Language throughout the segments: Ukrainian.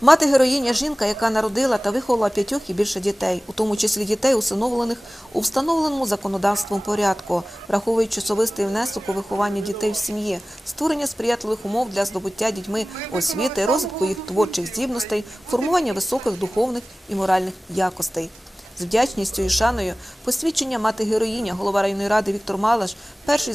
Мати героїня жінка, яка народила та виховала п'ятьох і більше дітей, у тому числі дітей, усиновлених у встановленому законодавством порядку, враховуючи особистий внесок у виховання дітей в сім'ї, створення сприятливих умов для здобуття дітьми освіти, розвитку їх творчих здібностей, формування високих духовних і моральних якостей. З вдячністю і шаною посвідчення мати героїня, голова районної ради Віктор Малаш, перший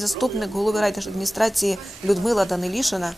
заступник голови райдержадміністрації Людмила Данилішина,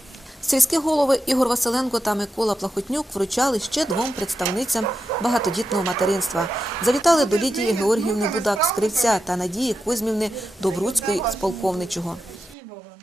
сільські голови Ігор Василенко та Микола Плахотнюк вручали ще двом представницям багатодітного материнства. Завітали до Лідії Георгіївни Будак з Кривця та Надії Кузьмівни Добруцької з Полковничого.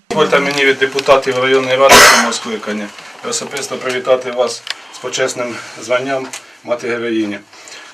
Дозвольте мені від депутатів районної ради цього скликання особисто привітати вас з почесним званням мати героїні.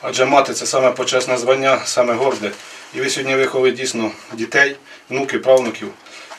Адже мати це саме почесне звання, саме горде. І ви сьогодні виховали дійсно дітей, внуків, правнуків.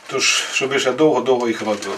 Тож, щоб ви ще довго-довго їх радили.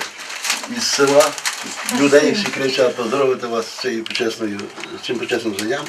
Із села, людей, які кричать, поздоровити вас з цією почесною, з цим почесним званням.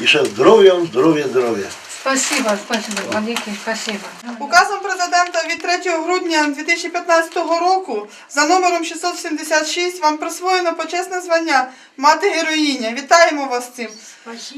І ще здоров'я, вам, здоров'я, здоров'я. Спасибо, спасибо, велике спасибо. Указом президента від 3 грудня 2015 року за номером 676 вам присвоєно почесне звання мати героїня. Вітаємо вас з цим.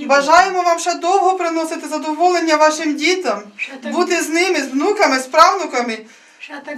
Бажаємо вам ще довго приносити задоволення вашим дітам, бути з ними, з внуками, з правнуками.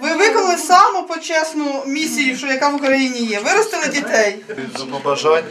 Ви виконали саму почесну місію, що яка в Україні є. Виростили дітей. Побажань,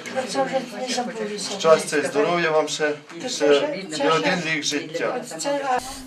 щастя і здоров'я вам ще, ще не один рік життя.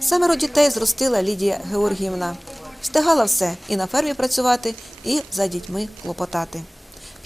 Семеро дітей зростила Лідія Георгіївна. Встигала все і на фермі працювати, і за дітьми клопотати.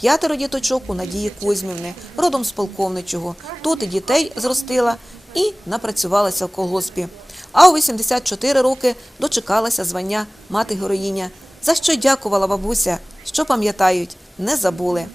П'ятеро діточок у Надії Кузьмівни, родом з полковничого. Тут і дітей зростила, і напрацювалася в колгоспі. А у 84 роки дочекалася звання мати героїня, за що дякувала бабуся, що пам'ятають, не забули.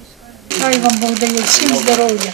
хай вам Бог дає всім здоров'я.